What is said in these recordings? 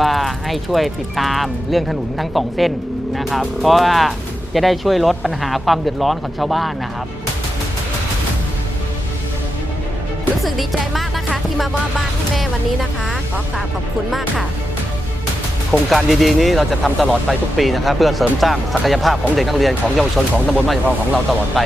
ว่าให้ช่วยติดตามเรื่องถนนทั้งสองเส้นนะครับ เพราะว่าจะได้ช่วยลดปัญหาความเดือดร้อนของชาวบ้านนะครับ รู้สึกดีใจมากนะคะ ที่มามอบบ้านให้แม่วันนี้นะคะ ขอกราบขอบคุณมากค่ะ โครงการดีๆนี้เราจะทำตลอดไปทุกปีนะครับ เพื่อเสริมสร้างศักยภาพของเด็กนักเรียนของเยาวชนของตำบลบ้านยางพองของเราตลอดไป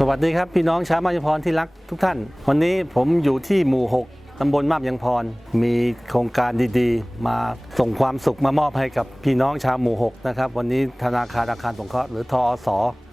สวัสดีครับพี่น้องชาวมายังพรที่รักทุกท่าน วันนี้ผมอยู่ที่หมู่ 6 ตำบลมาบยังพร มีโครงการดีๆ มาส่งความสุขมามอบให้กับพี่น้องชาวหมู่ 6 นะครับ วันนี้ธนาคารอาคารสงเคราะห์หรือทอส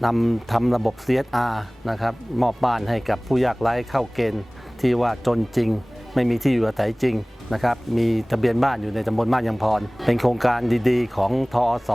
นำทำระบบ CSR นะครับ มอบบ้านให้กับผู้ยากไร้เข้าเกณฑ์ที่ว่าจนจริง ไม่มีที่อยู่อาศัยจริงนะครับมีทะเบียนบ้านอยู่ในตำบลมาบยังพร เป็นโครงการดีๆ ของทอส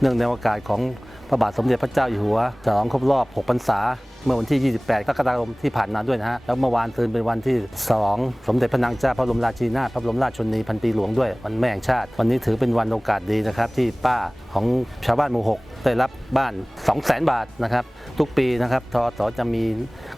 เนื่องในโอกาสของพระบาทสมเด็จพระเจ้าอยู่หัวฉลองครบรอบ 6 พรรษา เมื่อวันที่ 28 กรกฎาคมที่ผ่านมาด้วยนะฮะ แล้วเมื่อวานซืนเป็นวันที่ 2 สมเด็จพระนางเจ้าพระบรมราชินีนาถพระบรมราชชนนีพันปีหลวงด้วยวันแม่แห่งชาติ วันนี้ถือเป็นวันโอกาสดีนะครับที่ป้าของชาวบ้านหมู่ 6 ได้รับบ้าน 200,000บาทนะครับทุกปีนะครับทอสจะมี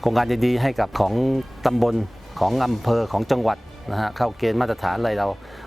โครงการดีๆ ให้กับของตำบลของอำเภอของจังหวัดนะฮะเข้าเกณฑ์มาตรฐานอะไรเรา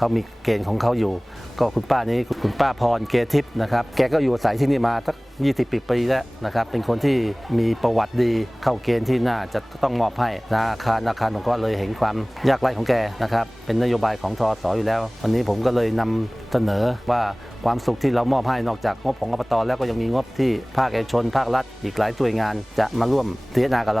เขามีเกณฑ์ของเขาอยู่ ก็คุณป้านี้คุณป้าพรเกทิพย์นะครับ แกก็อยู่อาศัยที่นี่มาสัก20ปีปีแล้วนะครับ เป็นคนที่มีประวัติดีเข้าเกณฑ์ที่น่าจะต้องมอบให้นะอาคารอาคารผมก็เลยเห็นความยากไร้ของแกนะครับ เป็นนโยบายของทอสอยู่แล้ว วันนี้ผมก็เลยนำเสนอว่าความสุขที่เรามอบให้นอกจากงบของอบตแล้วก็ยังมีงบที่ภาคเอกชน ภาครัฐ อีกหลายหน่วงานจะมาร่วมเสียนากับเร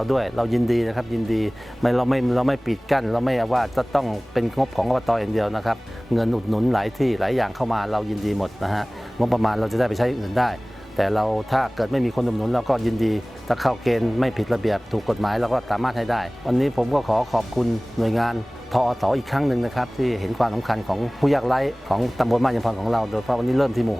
าด้วย เรายินดีนะครับยินดีไม่เราไม่เราไม่ปิดกั้น เราไม่ว่าจะต้องเป็นงบของอบตอย่างเดียวนะครับเงินอุดหนุนหลายที่หลายอย่างเข้ามาเรายินดีหมดนะฮะงบประมาณเราจะได้ไปใช้อื่นได้ แต่เราถ้าเกิดไม่มีคนอุดหนุนเราก็ยินดี ถ้าเข้าเกณฑ์ไม่ผิดระเบียบถูกกฎหมายเราก็สามารถให้ได้ วันนี้ผมก็ขอขอบคุณหน่วยงานทอสออีกครั้งหนึ่งนะครับที่เห็นความสำคัญของผู้ยากไร้ของตำบลบานยางพรของเรา โดยเฉพาะวันนี้เริ่มที่หมู่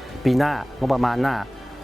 6 ปีหน้างบประมาณหน้า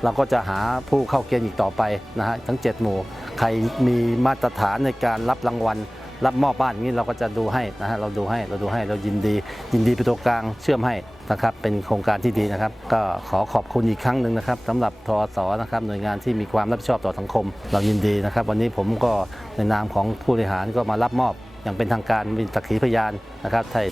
เราก็จะหาผู้เข้าเกณฑ์อีกต่อไปนะฮะทั้ง 7 หมู่ ใครมีมาตรฐานในการรับรางวัล รับมอบบ้านอย่างนี้เราก็จะดูให้นะฮะเราดูให้เราดูให้เรายินดี ยินดีเป็นตัวกลางเชื่อมให้นะครับเป็นโครงการที่ดีนะครับ ก็ขอขอบคุณอีกครั้งหนึ่งนะครับสำหรับทอสอนะครับหน่วยงานที่มีความรับผิดชอบต่อสังคม เรายินดีนะครับ วันนี้ผมก็ในนามของผู้บริหารก็มารับมอบอย่างเป็นทางการเป็นสักขีพยานนะครับไท่า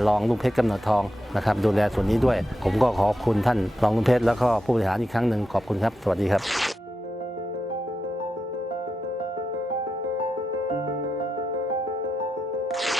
นรองลุงเพชรกำเนิดทองนะครับดูแลส่วนนี้ด้วย ผมก็ขอบคุณท่านรองลุงเพชรแล้วก็ผู้บริหารอีกครั้งหนึ่งขอบคุณครับ สวัสดีครับ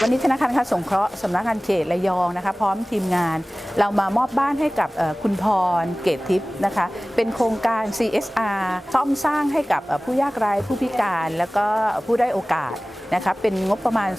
วันนี้ธนาคารค้าสงเคราะห์สำนักงานเขตระยองนะคะ พร้อมทีมงาน เรามามอบบ้านให้กับคุณพรเกตทิพย์นะคะ เป็นโครงการ CSR ซ่อมสร้างให้กับผู้ยากไร้ผู้พิการแล้วก็ผู้ได้โอกาสนะคะเป็นงบประมาณ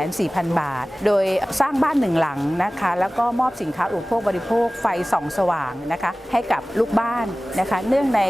24,000 บาท โดยสร้างบ้านหนึ่งหลังนะคะ แล้วก็มอบสินค้าอุปโภคบริโภคไฟส่องสว่างนะคะ ให้กับลูกบ้านนะคะ เนื่องใน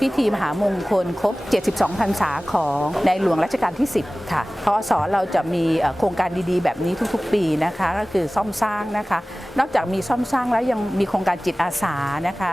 พิธีมหามงคลครบ 72 พรรษาของในหลวงรัชกาลที่ 10 ค่ะพอสเราจะมีโครงการดีๆ แบบนี้ทุกๆ ปีนะคะ ก็คือซ่อมสร้างนะคะ นอกจากมีซ่อมสร้างแล้วยังมีโครงการจิตอาสานะคะ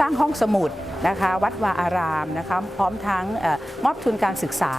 สร้างห้องสมุด นะคะวัดวาอารามนะคะพร้อมทั้งอมอบทุนการศึกษา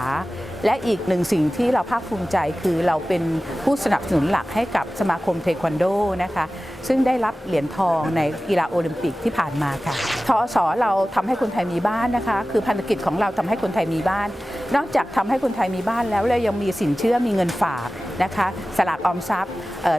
และอีกหนึ่งสิ่งที่เราภาคภูมิใจคือเราเป็นผู้สนับสนุนหลักให้กับสมาคมเทควันโดนะคะซึ่งได้รับเหรียญทองในกีฬาโอลิมปิกที่ผ่านมาค่ะทอสเราทำให้คนไทยมีบ้านนะคะ คือพันธกิจของเราทำให้คนไทยมีบ้าน นอกจากทำให้คนไทยมีบ้านแล้วเรายังมีสินเชื่อมีเงินฝากนะคะสลากออมทรัพย์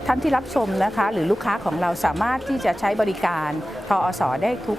ท่านที่รับชมนะคะหรือลูกค้าของเราสามารถที่จะใช้บริการทอสอได้ทุก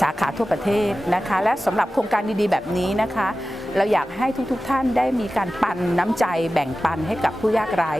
สาขาทั่วประเทศนะคะ และสำหรับโครงการดีๆ แบบนี้นะคะ เราอยากให้ทุกๆทท่านได้มีการปันน้ำใจแบ่งปันให้กับผู้ยากไร้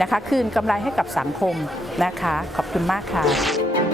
นะคะ คืนกำไรให้กับสังคมนะคะ ขอบคุณมากค่ะ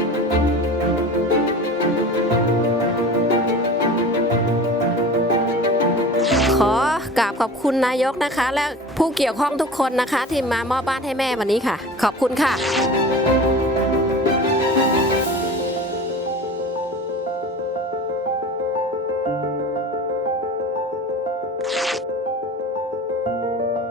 ราบขอบคุณนายกนะคะ และผู้เกี่ยวข้องทุกคนนะคะ ที่มามอบบ้านให้แม่วันนี้ค่ะ ขอบคุณค่ะ